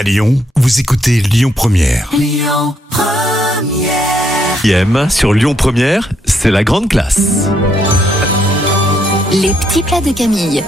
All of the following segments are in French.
À Lyon, vous écoutez Lyon Première. IM sur Lyon Première, c'est la grande classe. Les petits plats de Camille.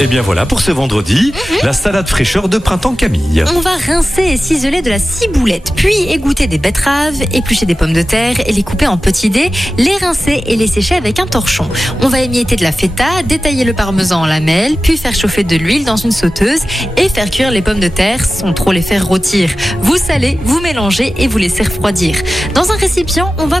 Et bien voilà pour ce vendredi, la salade fraîcheur de printemps Camille. On va rincer et ciseler de la ciboulette, puis égoutter des betteraves, éplucher des pommes de terre et les couper en petits dés, les rincer et les sécher avec un torchon. On va émietter de la feta, détailler le parmesan en lamelles, puis faire chauffer de l'huile dans une sauteuse et faire cuire les pommes de terre sans trop les faire rôtir. Vous salez, vous mélangez et vous laissez refroidir. Dans un récipient, on va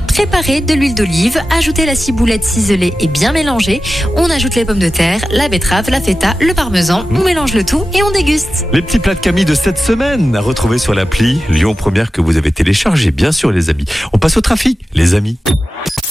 préparer de l'huile d'olive, ajouter la ciboulette ciselée et bien mélangée. On ajoute les pommes de terre, la betterave, la feta, le parmesan, on mélange le tout et on déguste. Les petits plats de Camille de cette semaine à retrouver sur l'appli Lyon Première que vous avez téléchargé, bien sûr les amis. On passe au trafic, les amis.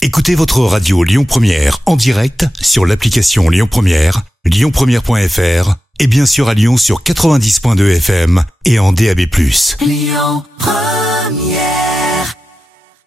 Écoutez votre radio Lyon Première en direct sur l'application Lyon Première, lyonpremière.fr et bien sûr à Lyon sur 90.2 FM et en DAB+.